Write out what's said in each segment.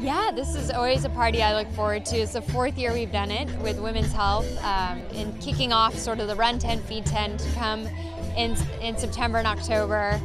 Yeah, this is always a party I look forward to. It's the fourth year we've done it with Women's Health um, and kicking off sort of the Run 10, Feed 10 to come in, in September and October.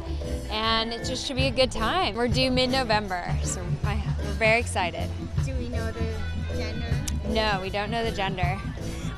And it just should be a good time. We're due mid-November, so I, we're very excited. Do we know the gender? No, we don't know the gender.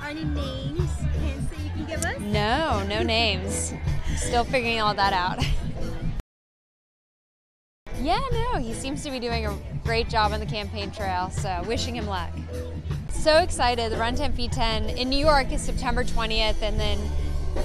Are any names, hints that you can give us? No, no names. Still figuring all that out. Yeah, no, he seems to be doing a great job on the campaign trail, so wishing him luck. So excited. The Run 10 Feed 10 in New York is September 20th, and then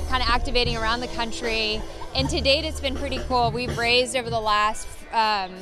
kind of activating around the country. And to date, it's been pretty cool. We've raised over the last um,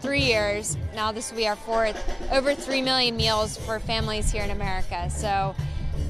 three years, now this will be our fourth, over 3 million meals for families here in America. So,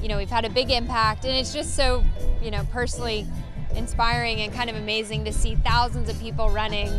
you know, we've had a big impact, and it's just so, you know, personally inspiring and kind of amazing to see thousands of people running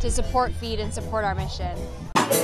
to support feed and support our mission.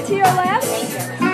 To your left.